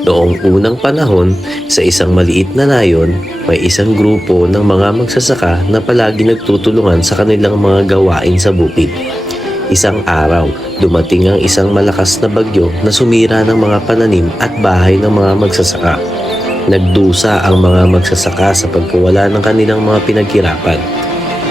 Noong unang panahon, sa isang maliit na nayon, may isang grupo ng mga magsasaka na palagi nagtutulungan sa kanilang mga gawain sa bukid. Isang araw, dumating ang isang malakas na bagyo na sumira ng mga pananim at bahay ng mga magsasaka. Nagdusa ang mga magsasaka sa pagkawala ng kanilang mga pinaghirapan.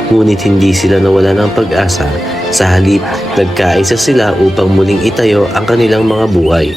Ngunit hindi sila nawala ng pag-asa. Sa halip, nagkaisa sila upang muling itayo ang kanilang mga buhay.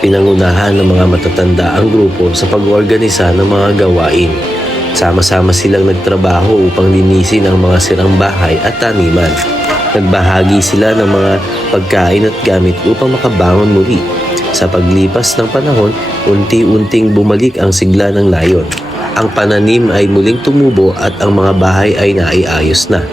Pinangunahan ng mga matatanda ang grupo sa pag-organisa ng mga gawain. Sama-sama silang nagtrabaho upang linisin ang mga sirang bahay at taniman. Nagbahagi sila ng mga pagkain at gamit upang makabangon muli. Sa paglipas ng panahon, unti-unting bumalik ang sigla ng layon. Ang pananim ay muling tumubo at ang mga bahay ay naiayos na.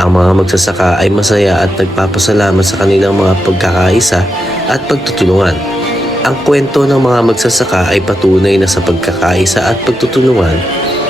Ang mga magsasaka ay masaya at nagpapasalamat sa kanilang mga pagkakaisa at pagtutulungan. Ang kwento ng mga magsasaka ay patunay na sa pagkakaisa at pagtutulungan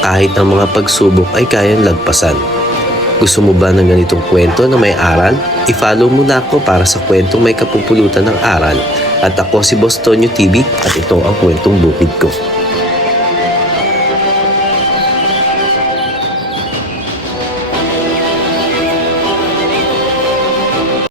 kahit ang mga pagsubok ay kayang lagpasan. Gusto mo ba ng ganitong kwento na may aral? I-follow mo na ako para sa kwentong may kapupulutan ng aral. At ako si Boss Tonyo TV at ito ang kwentong bukid ko.